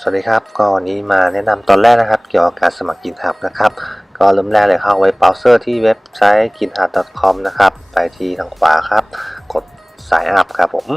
สวัสดีครับก็วันนี้มาแนะนำตอนแรกนะครับ เกี่ยวกับการสมัคร GitHub นะครับ ก็เริ่มแรกเลยเข้าเว็บเบราว์เซอร์ที่เว็บไซต์ github.com นะครับ ไปที่ทางขวาครับ กด sign up ครับผม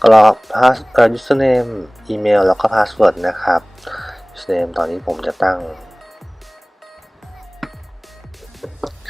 ก็รอ pass เออ username อีเมลแล้วก็ password นะครับ username ตอนนี้ผมจะตั้ง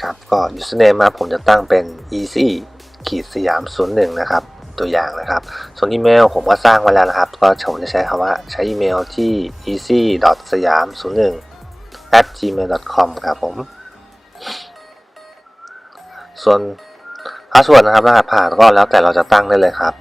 ครับก็ username มาผมจะตั้งเป็น easy ขีดสยาม01นะครับ ตัวอย่างนะครับ ส่วนอีเมลผมก็สร้างไว้แล้วนะครับ ก็ผมจะใช้คำว่าใช้อีเมลที่ easy สยาม01 at gmail com ครับผม ส่วนพาสเวิร์ดนะครับรหัสผ่านก็แล้วแต่เราจะตั้งได้เลยครับ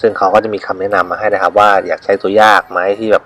ซึ่งเขาก็จะมีคำแนะนำมาให้นะครับ ว่าอยากใช้ตัวยากไหมที่แบบ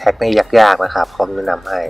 แฮกนี่ยากๆนะครับเขาแนะนำให้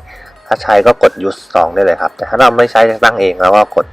ถ้าใช้ก็กด use 2 ได้เลยครับ แต่ถ้าเราไม่ใช้ตั้งเองแล้วก็กด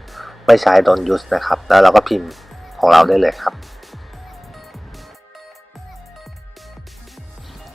ไม่ใช้ don't use นะครับ แล้วเราก็พิมพ์ ของเราได้เลยครับ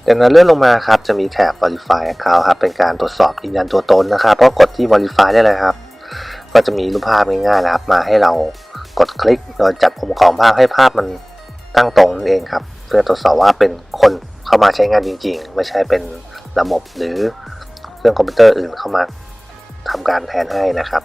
จากนั้นเลื่อนลงมาครับจะมีแถบ verify account ครับเป็นการตรวจสอบยืนยันตัวตนนะครับก็กดที่ verify ได้เลยครับ ก็จะมีรูปภาพง่ายๆนะครับมาให้เรากดคลิกโดยจัดองค์ประกอบภาพให้ภาพมันตั้งตรงนั่นเองครับ เพื่อตรวจสอบว่าเป็นคนเข้ามาใช้งานจริง ๆ ไม่ใช่เป็นระบบหรือเครื่องคอมพิวเตอร์อื่นเข้ามาทำการแทนให้นะครับ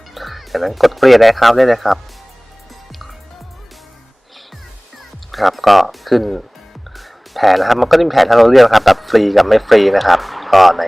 จากนั้นกดเปลี่ยนได้ครับได้เลยครับ ครับ ก็ขึ้นแผนนะครับ มันก็จะมีแผนที่เราเลือกนะครับ แบบฟรีกับไม่ฟรีนะครับ ก็ใน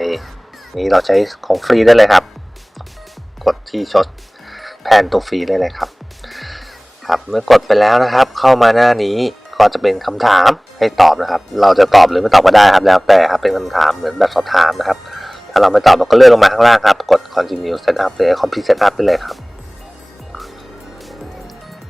นี้เราใช้ของฟรีได้เลยครับ กดที่ชดแผนตัวฟรีได้เลยครับ ครับเมื่อกดไปแล้วนะครับ เข้ามาหน้านี้ก็จะเป็นคำถามให้ตอบนะครับ เราจะตอบหรือไม่ตอบก็ได้ครับ แล้วแต่ครับเป็นคำถามเหมือนแบบสอบถามนะครับ ถ้าเราไม่ตอบเราก็เลื่อนลงมาข้างล่างครับ กด continue setup หรือ complete setup ไปเลยครับ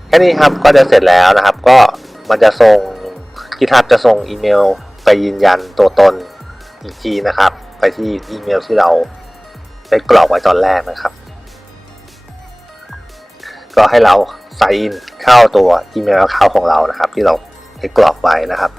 แค่นี้ครับก็จะเสร็จแล้วนะครับ ก็ มันจะส่ง GitHub จะส่งอีเมลไปยืนยันตัวตนอีกทีนะครับ ไปที่อีเมลที่เราได้กรอกไว้ตอนแรกนะครับ ก็ให้เรา sign in เข้าตัวอีเมลเข้าของเรานะครับ ที่เราได้กรอกไว้นะครับ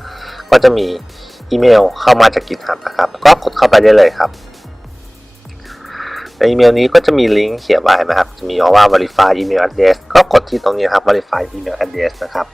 ก็จะมีอีเมลเข้ามาจาก GitHub นะครับ ก็กดเข้าไปได้เลยครับในอีเมลนี้ก็จะมีลิงก์เขียนไว้นะครับ จะมีว่า verify email address ก็กดที่ตรงนี้นะครับ verify email address นะครับ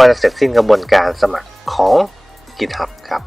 ก็จะเสร็จสิ้นกระบวนการสมัครของ GitHub ครับ